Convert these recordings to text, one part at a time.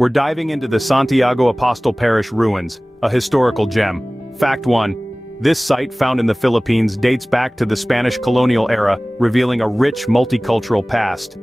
We're diving into the Santiago Apostol Parish ruins, a historical gem. Fact 1. This site found in the Philippines dates back to the Spanish colonial era, revealing a rich multicultural past.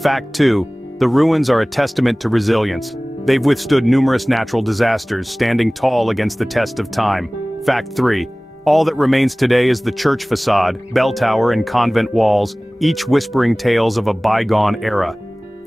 Fact 2. The ruins are a testament to resilience. They've withstood numerous natural disasters, standing tall against the test of time. Fact 3. All that remains today is the church facade, bell tower and convent walls, each whispering tales of a bygone era.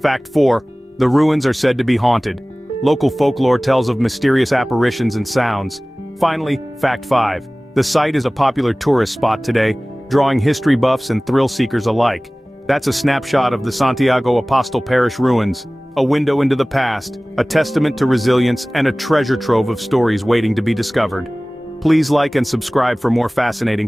Fact 4. The ruins are said to be haunted. Local folklore tells of mysterious apparitions and sounds. Finally, Fact 5. The site is a popular tourist spot today, drawing history buffs and thrill seekers alike. That's a snapshot of the Santiago Apostol Parish ruins, a window into the past, a testament to resilience and a treasure trove of stories waiting to be discovered. Please like and subscribe for more fascinating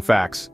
facts.